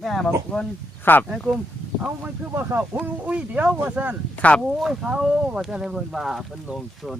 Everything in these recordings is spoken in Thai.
แม่บางคนครับไอ้กลุ่มเอามันคือว่าเขาอุ้ยอุ้ยเดี๋ยวว่าซั่นครับโอ้ยเขาว่าจะได้เพิ่นว่าเพิ่นลงทุน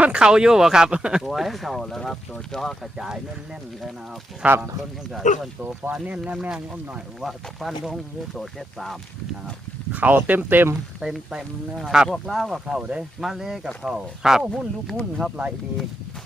มันเขาอยู่บ่ครับตัวให้เขาแล้วครับตัวจอกระจายแน่นๆเลยนะครับครับบางคนเพิ่นก็เพิ่นตัวฟอนเน้นแน่แม่งอมหน่อยว่าฟันลงคือตัว73นะครับเขาเต็มเต็มเต็มเต็มๆนะคครัรับพวกเล่าวกับเขาเด้มาเล่กับเขาครับโอ้หุ้นลูกหุ้นครับไหลดี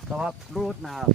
แต่ว่ารูดนะครับ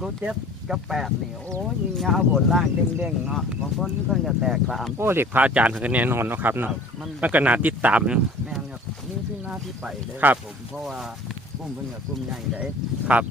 รูดเจ็ด กับแปดนี่โอ้ยยิงยาวบนล่างเด้งๆเนาะบางคนเพิ่นจะแตกตามๆโอ้เด็กพระอาจารย์เพิ่นก็แน่นอนเนาะครับเนาะมันมันก็น่าติดตามอยู่แม่นครับนี่ที่หน้าที่ไปเลยครับ ผมเพราะว่ากลุ่มเพิ่นกับกลุ่มใหญ่เด้ครับ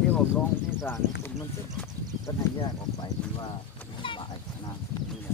ที่ผมลงที่สร้างกลุ่มมันเป็นก็ให้แยกออกไปที่ว่ามันหลายนะนี่แหละ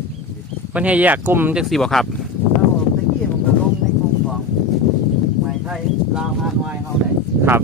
เพิ่นให้แยกกลุ่มจังซี่บ่ครับ แล้วผมตะกี้ผมก็ลงในกลุ่มของไม้ไทยลาวฮานอยเฮาได้ครับ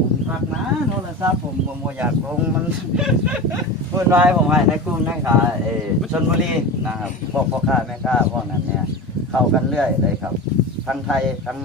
ผมพักนะโทรศัพท์ผมผมบ่อยากลงมันเพื่อนไว้ผมให้ในกลุ่มนั่นค่ะเออชนบุรีนะครับพวกพ่อค้าแม่ค้าพวกนั้นเนี่ย เข้ากันเรื่อยเลยครับ ทั้งไทยทั้ง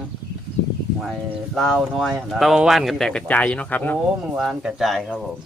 หวยลาวน้อยะตะวันก็แตกกระจายอยู่เนาะครับเนาะโอ้เมื่อวานกระจายครับผม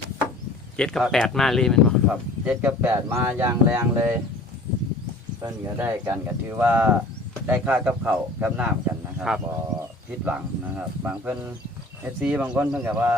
เจ็ดกับแปดมาเลยแมันบ่ครับเจ็ดกับแปดมาอย่างแรงเลยเพิ่นก็ได้กันก็ถือว่าได้ค่ากับเขาวกับน้ำกันนะครับบ่ผิดหวังนะครับบางเพิ่น เอฟซีบางคนเพิ่นก็ว่า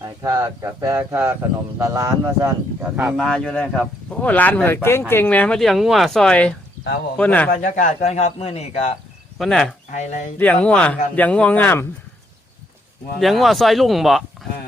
ไอ้ค่ากาแฟค่าขนมละล้านว่าซั่นก็มีมาอยู่แล้วครับ โอ้ร้านเพิ่นก็เก่งๆแหม่มาเลี้ยงงัวซอย ครับผมเพิ่นน่ะ บรรยากาศก่อนครับมื้อนี้ก็เพิ่นน่ะไฮไลท์เลี้ยงงัวเลี้ยงงัวงามเลี้ยงงัวซอยลุงบ่อ่า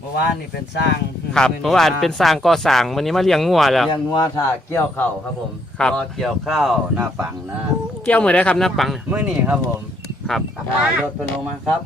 เมื่อวานนี่เป็นสร้างครับมื้อเพราะว่าเป็นสร้างก่อสร้างวันนี้มาเลี้ยงงัวแล้ว เลี้ยงงัวถ้าเกี่ยวข้าวครับผมครับอเกี่ยวข้าวหน้าปังนะ เกี่ยวมื้อใดครับน้าปังมื้อนี้ครับผมครับอ่ารถเป็นลงมาครับ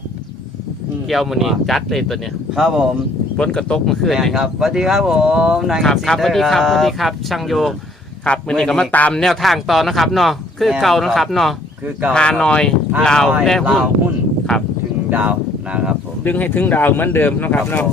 อืเกี่ยวมื้อนี้จัดเลยตัวเนี้ยครับผมฝนก็ตกเมื่อคืนแม่นนี่ครับสวัสดีครับผมนายครับครับสวัสดีครับสวัสดีครับช่างโยครับมื้อนี้ก็มาตามแนวทางต่อนะครับเนาะคือเก่านะครับเนาะคือเก่าฮานอยฮนลาวอยและหุ้น ลาวหุ้นครับ ถึงดาวนะครับผมดึงให้ถึงดาวเหมือนเดิมนะครับผเนาะม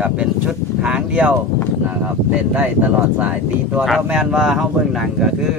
ก็เป็นชุดหางเดียวนะครับเล่นได้ตลอดสายตีตัวครับ แล้วแม่นว่าเฮาเบิ่งหนังก็คือ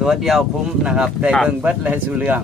ตัวเดียวคุ้มนะครับได้ครับเบิ่งเบิดเลยสู่เรื่อง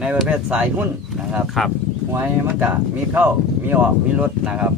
ในประเภทสายหุ้นนะครับ ครับ หวยมันก็มีเข้ามีออกมีลดนะครับ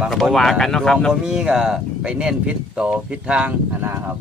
บางก็คบ่นว่ากันเนาะครับ ดวงเนาะบ่มีก็ไปเน้นพิษโตพิษทางนะครับ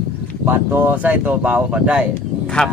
บาดโตใส่ตัวเบาก็ได้ครับ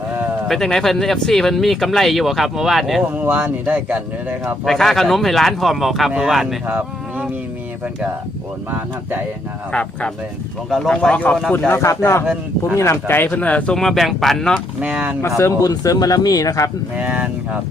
เออเป็นจังไหนเพิ่น FC เพิ่นมีกำไรอยู่บ่ครับเมื่อวานเนี่ยโอ้เมื่อวานนี่ได้กันเลยนะครับได้ค่าขนมให้ร้านพร้อมบ่ครับเมื่อวานเนี่ยแครับ มีมีมีเพิ่นก็โอนมาน้ำใจนะครับครับครับเลยผมก็ลงขไว้ออยู่ขอบคุณน้ำใจเนาะครับเนาะแต่พิ่ผู้มีน้ำใจเพิ่นน่ะส่งมาแบ่งปันเนาะแม่นมาครับเสริมบุญเสริมบารมีนะครับ แม่นครับ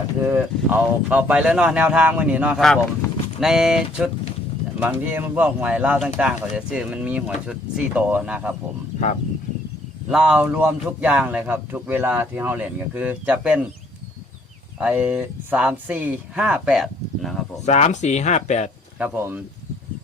ก็คือเอาเข้าไปแล้วเนาะแนวทางมื้อนี้เนาะครัครับบ ผม ในชุดบางที่มันบอกหวยเล่าวต่างๆเขาจะซื้อมันมีหัวชุดสี่โตวนะครับผม ครับเล่าวรวมทุกอย่างเลยครับ ทุกเวลาที่เราเล่นก็คือ จะเป็นไอ้สามสี่ห้าแปดนะครับผมสามสี่ห้าแปดครับผม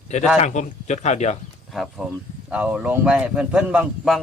เดี๋ยวจะช่างผมจดข่าวเดียว ครับผมเอาลงไปให้เพื่อนเพื่อนบางบาง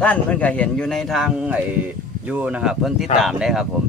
ท่านเพื่อนก็เห็นอยู่ในทางไอ้อยูนะครับ เพื่อนที่ครับตามได้ครับผม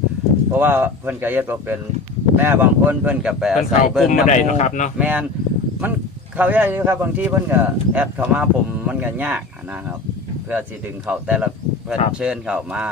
เพราะว่าเพื่อนก็เย็ดบอกเป็นแม่บางคนเพื่อนกับแปลเพิ่นเข้าคุมมาได้เนาะครับเนาะแมนมันเขาได้อยู่ครับบางที่เพื่อนก็แอดเข้ามาผมมันก็ยากนะครับ เพื่อสิดึงเขาแต่ละเพื่อนเชิญเข้ามา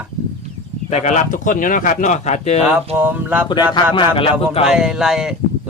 แต่ก็รับทุกคนอยู่เนาะครับเนาะถ้าเจอครับผมรับผู้ใดรับทักรับมารับก็รับเดี๋ยวผมผู้เก่าไล่ไล่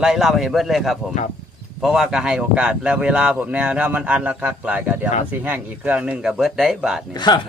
ไล่รับให้เบิดเลยครับผมครับเพราะว่าก็ให้โอกาสแล้วเวลาผมเนี่ยถ้ามันอันละคักหลายก็เดี๋ยวครับมันสิแห้งอีกเครื่องหนึงกับเบิดได้บาทนี่ครับ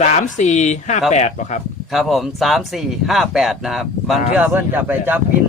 สามสี่ห้าแปดป่ะครับ ครับผมสามสี่ห้าแปดนะครับ บางเทื่อสามสี่เพิ่นจะไปห้าแปดจับวิน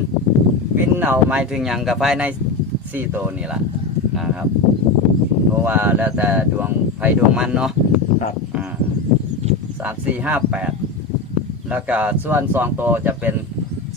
วินเอาหมายถึงหยังกับภายในสี่ตัวนี่แหละนะครับ เพราะว่าแล้วแต่ดวงไฟดวงมันเนาะครับอ่าสามสี่ห้าแปดแล้วก็ส่วนสองตัวจะเป็น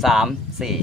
สามสี่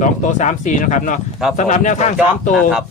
สองตัวสามสี่นะครับเนาะครับสำหรับแนวทางจ๊สามตัวนะครับ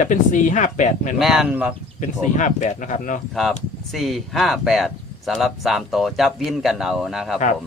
จะเป็นสี่ห้าแปดแม่นบ่แม่ครับนมาเป็นสี่ห้าแปดนะครับเนาะครับสี่ห้าแปด สำหรับสามตัวจับวินกันเอานะครับ ครับ ผม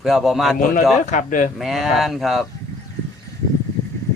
เพื่อบอมาหมุตันวเราเจาะเด้อครับเด้อแม่นครับ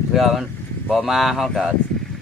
เพื่อมันบอมาเขากับ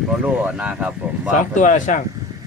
บอรู้นะครับ ผมาสองตัวละช่าง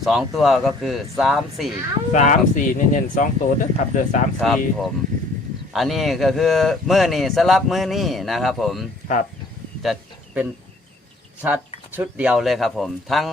สองตัวก็คือสามสี่สามสี่เน้นๆสองตัวเด้อครับเด้อสามครับ สี่ผม อันนี้ก็คือมือนี่สลับมือนี่นะครับ ผมครับ จะเป็นชัดชุดเดียวเลยครับ ผม ทั้ง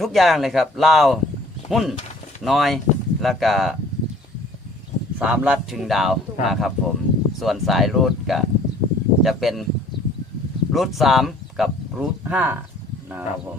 ทุกอย่างเลยครับลาวหุ้นน้อยแล้วก็ สามลัดถึงดาวนะครับผม ส่วนสายรูดก็จะเป็นรูดสามกับรูทห้านะครับผม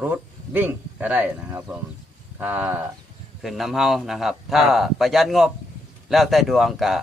รูทวิ่งก็ได้นะครับผม ถ้าขึ้นน้ำเฮานะครับ ถ้าประหยัดงบแล้วแต่ดวงกะ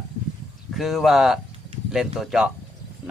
คือว่าเล่นตัวเจาะ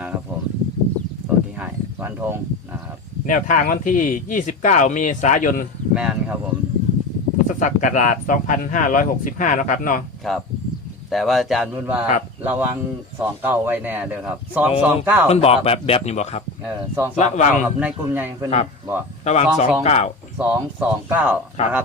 นะครับผม ตัวที่ให้วันธงนะครับ แนวทางวันที่ 29เมษายนแมนครับผม พุทธศักราช 2565 นะครับเนาะครับ แต่ว่าอาจารย์พูดว่าครับ ระวังสองเก้าไว้แน่เด้อครับสองสองเก้าเพิ่นบอกแบบแบบนี้บอกครับ เออสองสองระวัเก้างครับในกลุ่มใหญ่เพิ่นครับ บอกระหวังสองสอง29สองสองเก้าครับ นะครับ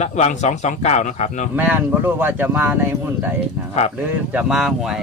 ระหวัง229นะครับเนาะ แม่นบ่รู้ว่าจะมาในหุ้นใดนะคครัรับหรือจะมาหวย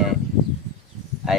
ไอ้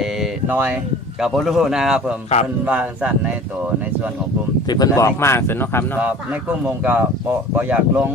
น้อยกับบ่รู้นะครับผมครับ เพิ่นว่าสั้นในตัวในส่วนของกลุ่มที่เพิ่นบอกมากเสร็จเนาะครับเนาะ ครับในกลุ่มผมก็บ่บ่อยากลง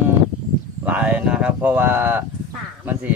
หลายนะครับ เพราะว่ามันสิ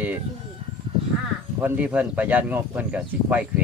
คนที่เพิ่นประหยัดงบเพิ่นก็สิไขว้เขว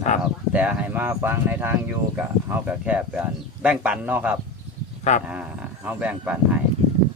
นะครับ แต่ให้มาฟังในทางอยู่ก็เฮาก็แค่เป็นแบ่งปันเนาะครับครับ อ่าเฮาแบ่งปันให้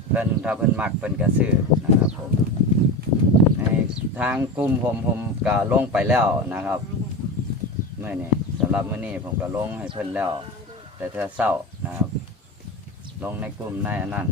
เพิ่นถ้าเพิ่นมักเพิ่นก็ซื้อนะครับผมในทางกลุ่มผมผมก็ลงไปแล้วนะครับเมื่อนี้สำหรับมื้อนี้ผมก็ลงให้เพิ่นแล้ว แต่เธอเศร้านะครับ ลงในกลุ่มในอันนั้น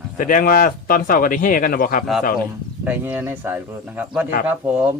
นะครับ แสดงว่าตอนเสาร์ก็ได้เฮกันนะบอกครับครับเสาร์ผนี้ มได้เฮียในสายรูดนะครับสวัสดีครับครับผม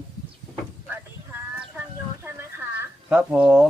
สวัสดีค่ะ ช่างโยใช่ไหม คะครับผม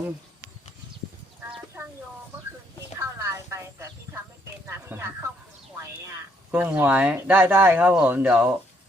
เอ่อช่างโยเมื่อคืนพี่เข้าไลน์ไป แต่พี่ทำไม่เป็นนะพี่อยากเข้ากลุ่มหวยอะกลุ่มหวยได้ได้ครับผม เดี๋ยว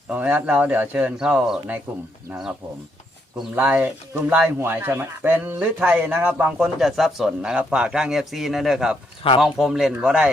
ตรงแอดเราเดี๋ยวเชิญเข้าในกลุ่มนะครับผม กลุ่มไล่กลุ่มไล่หวยใช่ไหมเป็นหรือไทยนะครับ บางคนจะสับสนนะครับฝากทางเอฟซีนะเด้อครับครับ ของผมเล่นว่าได้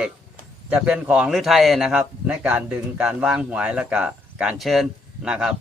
จะเป็นของหรือไทยนะครับ ในการดึงการวางหวยแล้วก็การเชิญนะครับ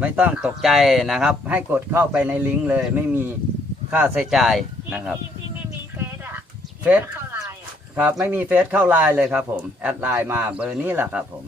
ไม่ต้องตกใจนะครับ ให้กดเข้าไปในลิงก์เลยไม่มี ค่าใช้จ่ายพี่นะครับพี่พี่ไม่มีเฟซอะเฟซพี่เข้าไลน์อะครับไม่มีเฟซเข้าไลน์เลยครับผมแอดไลน์มาเบอร์นี้แหละครับผม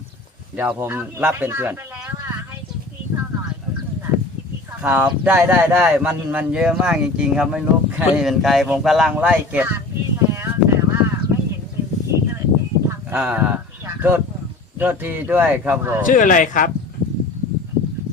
เดี๋ยวผมอาพี่รับเป็นเพื่อนไปแล้วอะให้ดึงพี่เข้าหน่อยเมื่อคืนอะที่พี่เข้าครับได้ได้ได้มันมันเยอะมากจริง ๆ ครับไม่รู้ใครเป็นใครผมกำลังไล่เก็บผ่านพี่แล้วแต่ว่าไม่เห็นดึงพี่ก็เลยเอ๊ะทำไงอ่าเนาะพี่อยากเข้ากลุ่มโทษทีด้วยครับผมชื่ออะไรครับ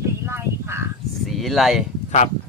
สีไลค่ะ สีไลครับ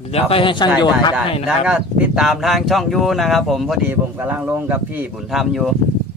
เดี๋ยวค่อยให้ช่างโยทักให้นะแล้ควรับก็ติดตามทางช่องยูนะครับ ผมพอดีผมกำลังลงกับพี่บุญธรรมอยู่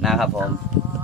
นะครับ ผม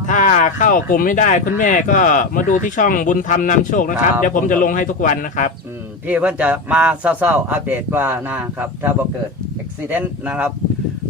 ถ้าเข้ากลุ่มไม่ได้คุณแม่ก็มาดูที่ช่องบุญธรรมนำโชคนะครับ ครับ เดี๋ยวผมจะลงให้ทุกวันนะครับ อืมพี่เพิ่นจะมาเศร้าๆอัปเดตว่านะครับ ถ้าบ่เกิดอุบิเหตุนะครับ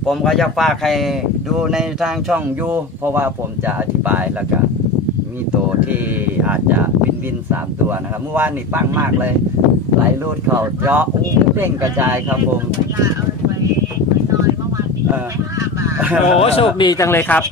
ผมก็จะฝากให้ดูในทางช่องยูเพราะว่าผมจะอธิบายแล้วก็มีตัวที่อาจจะบินบินๆสามตัวนะครับ เมื่อวานนี่ปังมากเลย ไหลรูดเข่าเจาะอู้เด้งกระจายครับผมเวลาเอาไว้ไว้น้อยเมื่อวานพี่เออไปห้าบาทโอ้โชคดีจังเลยครับ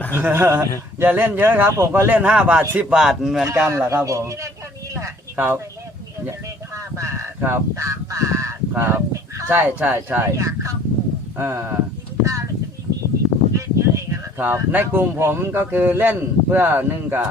อย่าเล่นเยอะครับ ผมก็เล่น 5 บาท 10 บาทเหมือนกันแหละครับผมพี่เล่นแค่นี้แหละที่ครับ ไปเล่นพี่ก็จะเล่นห้าบาทครับ สามบาทครับไม่เข้าใช่ใช่ใช่อยากเข้ากลุ่มเออพี่ไม่กล้าเลยพี่มีมีเล่นเยอะเองอะแล้วครับ ในกลุ่มผมก็คือเล่นเพื่อนึ่งกับ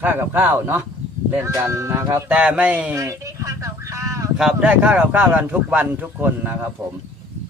ค่ากับข้าวเนาะเล่นกันนะครับ แต่ไม่ได้ค่ากับข้าว ครับ ได้ค่ากับข้าวกันทุกวันทุกคนนะครับผม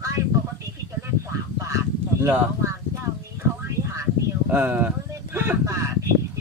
ไม่ปกติพี่จะเล่นสามบาทแต่เหรอเมื่อวานเจ้านี้เขาให้หางเดียวเออ เขาเล่นห้าบาท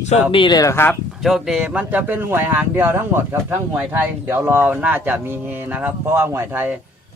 โชคดีเลยเหรอครับ โชคดีมันจะเป็นหวยหางเดียวทั้งหมดครับทั้งหวยไทย เดี๋ยวรอน่าจะมีเฮนะครับ เพราะว่าหวยไทย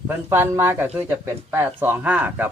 เพิ่นฟันมาก็คือจะเป็นแปดสองห้ากับ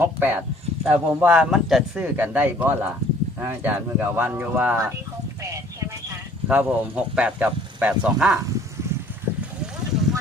หกแปดแต่ผมว่ามันจะซื้อกันได้บ่ล่ะอาจารย์เมื่อกับวันอยู่ว่า วันนี้หกแปดใช่ไหมคะครับผมหกแปดกับแปดสองห้า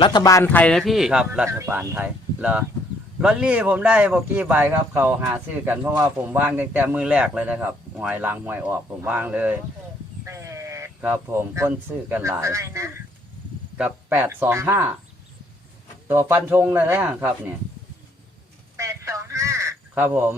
รัฐบาลไทยนะพี่ ครับ รัฐบาลไทยเหรอลอตลี่ผมได้บอกกี่ใบครับ เขาหาซื้อกันเพราะว่าผมว่างตั้งแต่มือแรกเลยนะครับหวยลังหวยออกผมว่างเลยหกแปดครับผมคนซื้อกันหลาย อะไรนะกับแปดสองห้าตัวฟันธงเลยนะครับ เนี่ย แปดสองห้าครับผม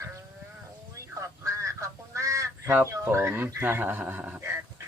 อืมอุ้ยขอบมากขอบคุณมากครับผม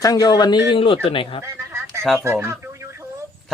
ช่างโยวันนี้วิ่งรูดตัวไหนครับ ได้นะคะแต่ครับผมชอบดู YouTube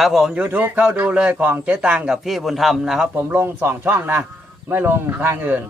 ครับผม YouTube เข้าดูเลยของเจ๊ตังกับพี่บุญธรรมนะครับ ผมลงสองช่องนะ ไม่ลงทางอื่น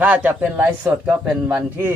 ถ้าจะเป็นไลฟ์สดก็เป็นวันที่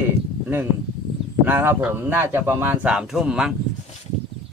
หนึ่งนะครับผมน่าจะประมาณสามทุ่มมั้ง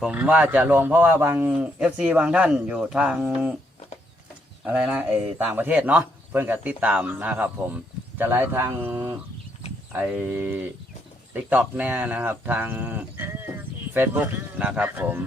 ผมว่าจะลงเพราะว่าบาง FC บางท่านอยู่ทาง อะไรนะไอต่างประเทศเนาะเพื่อนก็ติดตามนะครับ ผมจะไลฟ์ทางไอทิกตอกแน่นะครับ ทางเออที่ Facebook นะครับผม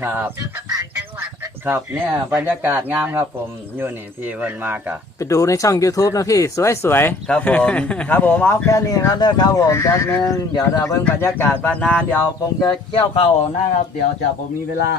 ดูแล้วเออเขาเออเหมือนเราซื่อๆมาแล้วบ้านนอกเหมือนกันครับชื่อต่างจังหวัดครับเนี่ยบรรยากาศงามครับผมอยู่นี่พี่เพิ่นมากะไปดูในช่อง YouTube นะพี่สวยครับผม ครับผมเอาแค่นี้ครับเด้อครับผมแป๊บนึงเดี๋ยวเราเบิ่งบรรยากาศบ้านนาเดี๋ยวผมจะเกี่ยวเข้าวนะครับ เดี๋ยวจะผมมีเวลา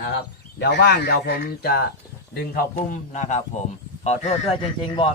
นะครับ เดี๋ยวว่างเดี๋ยวผมจะดึงเข้าปุ้มนะครับ ผมขอโทษด้วยจริง ๆบอก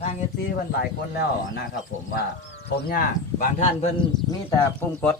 ทางเอซีเพิ่นหลายคนแล้วนะครับ ผมว่าผมยากบางท่านเพิ่นมีแต่ปุ่มกด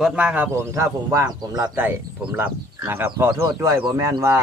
กดมาครับผมถ้าผมว่างผมรับได้ผมรับนะครับขอโทษด้วยบ่แม่นว่า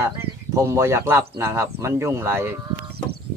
ผมบ่อยากรับนะครับ มันยุ่งหลาย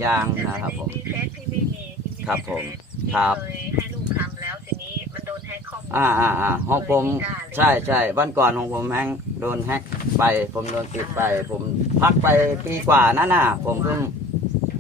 อย่างนะครับผมมีเฟซพี่ไม่มีพี่ไม่ครับผมพี่ครับเคยให้ลูกทำแล้วทีนี้มันโดนแฮกข้อมูลอ่าอ่าอ่าของผมเลยไกล้าเลยใช่ใช่วันก่อนของผมแฮงโดนแฮกไป ผมโดนปิดไป ผมพักไปปีกว่านั่นน่ะ ผมเพิ่ง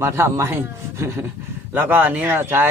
มาทำใหม่ แล้วก็อันนี้ก็ใช้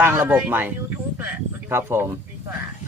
ตั้งระบบใหม่ YouTube อะครับผมดีกว่า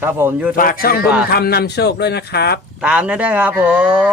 ครับผมยูๆทูบฝากช่องบุญทำนำโชคด้วยนะครับ ตามได้ด้วยครับผ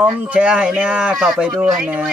ม แชร์ให้แน่เข้าไปดูให้แน่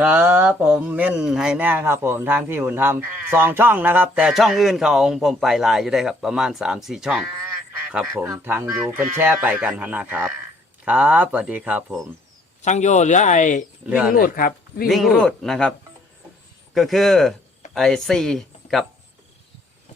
ครับผมเม่นให้แน่ครับผมทางพี่หุ่นทำสองช่องนะครับ แต่ช่องอื่นเขาของผมไปหลายอยู่ได้ครับ ประมาณ 3-4 ช่อง ครับผมทางยูเพิ่นแชร์ไปกันหนนะครับ ครับสวัสดีครับผม ช่างโยเหลือไอ้เหลือวิ่งอะไรรูดครับ วิ่งรูดนะครับ ก็คือไอ้สี่กับ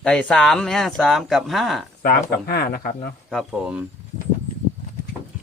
ไอ้สามเนี่ยสามกับห้า สามคกัรับผห้านะครับเนาะครับผม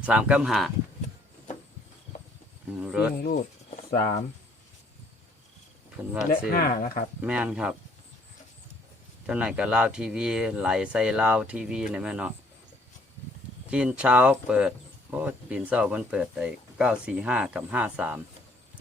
สามกับห้าอืมรวิ่ถงรูดสามเพิ่นว่าและสี่ห้านะครับ แม่นครับเจ้าไหนายกับลาวทีวีไหลใส่ลาวทีวีเนี่ยแม่เนาะจีนเช้าเปิดโอ้ปีนเศร้ามันเปิดไอ้เก้าสี่ห้ากับห้าสาม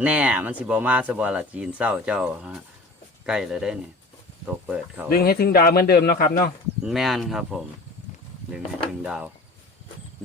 แน่มันสิบอมาสบอละจีนเศร้าเจ้าฮะใกล้เลยได้เนี่ย ตัวเปิดเขาดึงให้ถึงดาวเหมือนเดิมนะครับเนาะแม่นครับผม ดึงให้ถึงดาว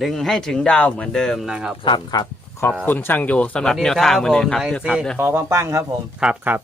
ดึงให้ถึงดาวเหมือนเดิมนะครับผม ครับครับขอบคุณช่างโยสำหรับแนวทางวันนี้ครับเด้อครับเด้อขอปังๆครับผม ครับครับ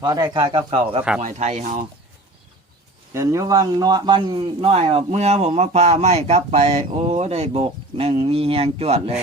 พอได้ค่ากับเขาวกับครับ มวยไทยเฮา เห็นอยู่ว่างน้อยบ้านน้อยแบบเมื่อผมมาพาไม้กลับไป โอ้ได้บกหนึ่งมีแหงจวดเลย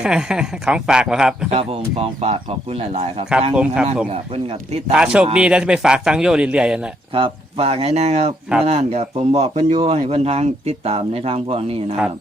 ของฝากเหรอครับ ครับผมฟองฝากขอบคุณหลาย ๆ ครับครับทางผมครับนั่นผมก็เพิ่นกับติดตามถ้าโชคดีแล้วจะไปฝากช่างโยเรื่อยๆนั่นแหละ ครับฝากให้นะครับครับนั่นกับผมบอกเพิ่นอยู่ให้เพิ่นทางติดตามในทางพวกนี้นะคครัรับ บ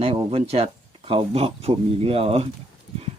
ในโอเพิ่นแชทเขาบอกผมอีกแล้ว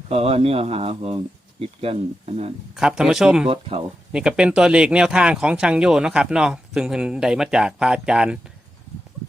เพราะว่าเนื้อหาผม คิดกันอันนั้นครับท่านผู้ชมกดเขานี่ก็เป็นตัวเลขแนวทางของช่างโยเนาะครับเนาะซึ่งเพิ่นได้มาจากพระอาจารย์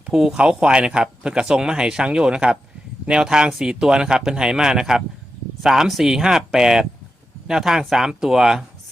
ภูเขาควายนะครับเพิ่นกระทรงมาให้ช่างโยนะครับ แนวทางสี่ตัวนะครับเพิ่นให้มานะครับสามสี่ห้าแปดแนวทางสามตัว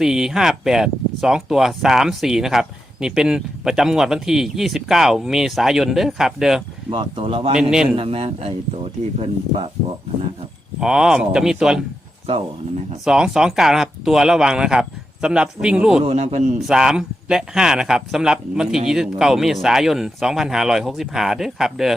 สี่ห้าแปดสองตัวสามสี่นะครับ นี่เป็นประจำงวดวันที่ยี่สิบเก้าเมษายนเด้อครับ เด้อ บอกตัวระวังเน้นๆ ให้พิ่นะแม่ไอ้ตัวที่เพิ่นฝากบอกนะครับ อ๋อสองจะมีตัวสอง เก้านะแม่ครับสองสองเก้านะครับ ตัวระวังนะครับสำหรับวิ่งรูดผมก็นะเพิ่นสามและห้านะครับสำหรับวันที่ไม่ยี่ไม่สิบผมเก้าก็ไม่เมรู้ษายนสองพันห้าร้อยหกสิบห้าเด้อครับ เด้อ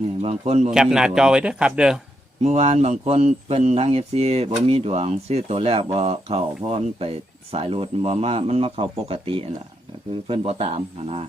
นี่บางคนบ่มีแคปหน้าจอไว้เด้อครับ เด้อเมื่อวานบางคนเพิ่นทาง FC บ่มีดวงซื้อตัวแรกบ่เข้าเพราะมันไปสายรถบ่มามันมาเข้าปกตินั่นล่ะก็คือเพิ่นบ่ตามหั้นนะ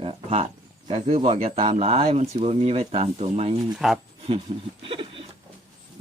ก็พลาดก็คือบอกอย่าตามหลายมันสิบ่มีไว้ตามตัวใหม่ครับ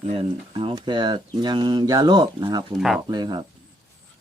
เรียนเอาแค่ยังอย่าโลภนะครับ ผมครับ บอกเลยครับ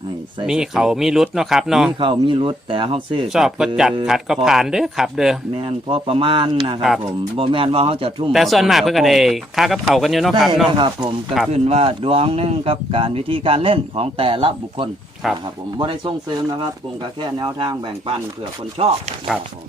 ให้ใส่มีสติเขามีรุดเนาะครับเนาะมีเขามีรถแต่เฮาซื้อชอบก็คือจัดขัดก็ผ่านเด้อครับ เด้อแม่นพอประมาณนะคครัรับ บ ผมบ่แม่นว่าเฮาจะทุ่มแต่ส่วนมากเพิ่นก็ได้ค่ากับเขาวกันอยู่เนาะครับได้เนาะ นะครับ ผมก็ครับขึ้นว่าดวงหนึงกับการวิธีการเล่นของแต่ละบุคคลครับ นะครับผมบ่ได้ส่งเสริมนะครับผมก็แค่แนวทางแบ่งปันเผื่อคนชอบครับนะผม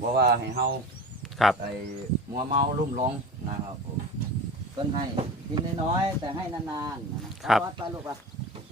บ่ว่าให้เฮา ครับ ไอ้มัวเมาลุ่มหลงนะครับผม เพิ่นให้กินน้อยๆแต่ให้นานๆนะครับไปลูกไป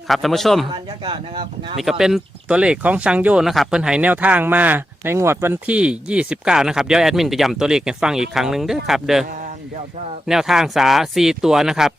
ครับท่านผู้ชม บรรยากาศนะครับงามนี่ก็เป็นตัวเลขของช่างโยนะครับ เพิ่นให้แนวทางมาในงวดวันที่ 29 นะครับ เดี๋ยวแอดมินจะย้ำตัวเลขให้ฟังอีกครั้งหนึ่งเด้อครับเด้อ เดี๋ยวถ้า แนวทางสาสี่ตัวนะครับ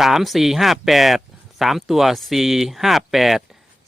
สามสี่ห้าแปดสามตัวสี่ห้าแปด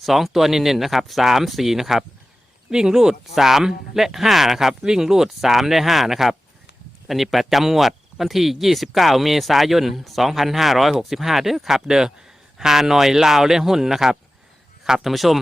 สองตัวเน้นๆนะครับสามสี่นะครับ วิ่งรูดสามและห้านะครับ วิ่งรูดสามและห้านะครับ อันนี้ประจำงวด วันที่ 29 เมษายน 2565 เด้อครับ เด้อฮานอยลาวและหุ้นนะครับ ครับท่านผู้ชม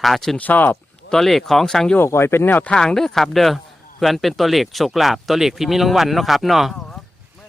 ถ้าชื่นชอบตัวเลขของช่างโยกอยเป็นแนวทางเด้อครับ เด้อเพื่อนเป็นตัวเลขโชคลาภตัวเลขที่มีรางวัลเนาะครับเนาะ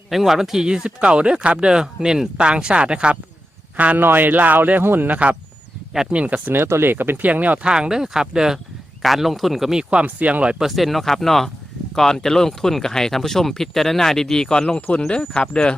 ในงวดวันที่ 29 เด้อครับ เด้อเน้นต่างชาตินะครับฮานอยลาวและหุ้นนะครับแอดมินก็เสนอตัวเลขก็เป็นเพียงแนวทางเด้อครับ เด้อการลงทุนก็มีความเสี่ยงร้อยเปอร์เซ็นต์นาะครับเนาะ ก่อนจะลงทุนก็ให้ท่านผู้ชม พิจารณาดีๆก่อนลงทุนเด้อครับ เด้อ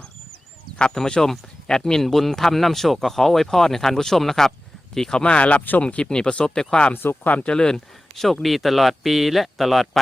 ครับท่านผู้ชมแอดมินบุญทำนำโชคก็ขอไว้พรในท่านผู้ชมนะครับที่เขามารับชมคลิปนี้ประสบแต่ความสุขความเจริญ โชคดีตลอดปีและตลอดไป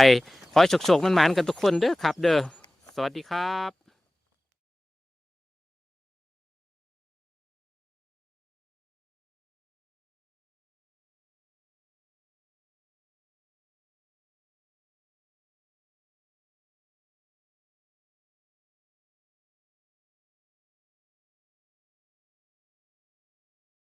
ขอให้โชคๆมันหมานๆกันทุกคนเด้อครับ เด้อสวัสดีครับ